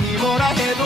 세상이 뭐라 해도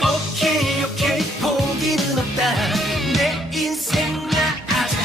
오케이 오케이 포기는 없다. 내 인생 나아자.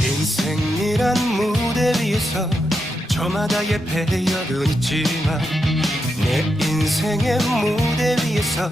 인생이란 무대 위에서 저마다의 배역은 있지만 내 인생의 무대 위에서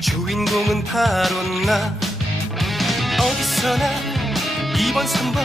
주인공은 바로 나. 어디서나 2번 3번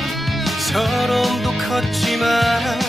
서러움도 컸지만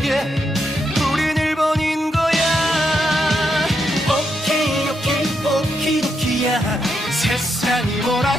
서로에게 우린 1번인 거야. 오케이 오케이 오키도키야. 세상이 뭐라